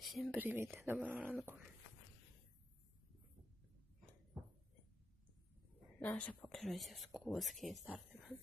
Всім привіт, доброго ранку. Наша поки що зв'язку з київстартами.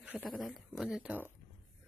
Якщо так далі буде, то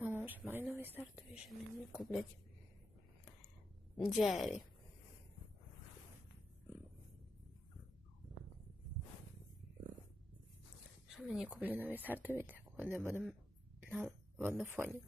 мама вже має новий старт і ще мені куплять Джері. Що мені куплю новий стартовий, так буде будемо на водофоні.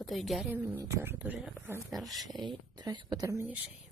Ото й Джері мені вчора дуже розмір шиї, трохи потер шиї.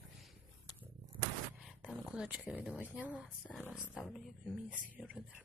Там кулачки відео зняла, зараз ставлю, як він мені свій розмір.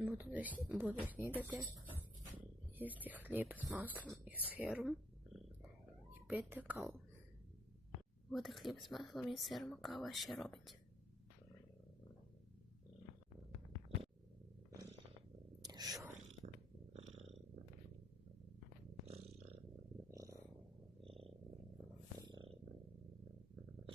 Буду, дос- буду снідати, їсти хліб з маслом і сиром і пити каву. Буде хліб з маслом і сиром, кава ще робить.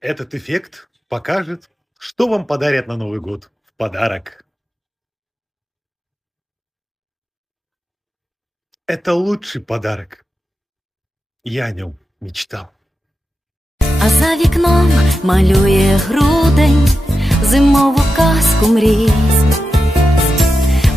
Этот эффект покажет, что вам подарят на Новый год в подарок. Это лучший подарок. Я о нем мечтал. А за вікном малює грудень зимову казку мрій.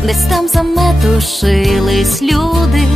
Десь там заметушились люди,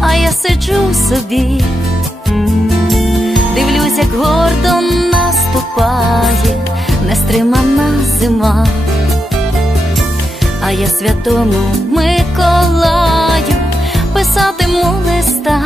а я сиджу собі. Дивлюсь, як гордо Наступає нестримана зима. А я святому Миколаю писатиму листа.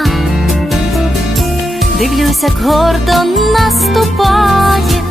Дивлюсь, як гордо наступає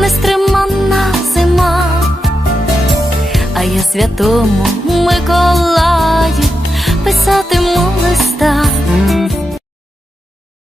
нестримана зима, а я святому Миколаю писатиму листа.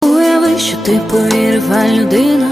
Уяви, що ти повірив, а людина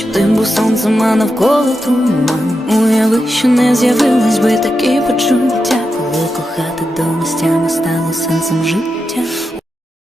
що ти був сонцем, а навколо туман. Уяви, що не з'явились би такі почуття,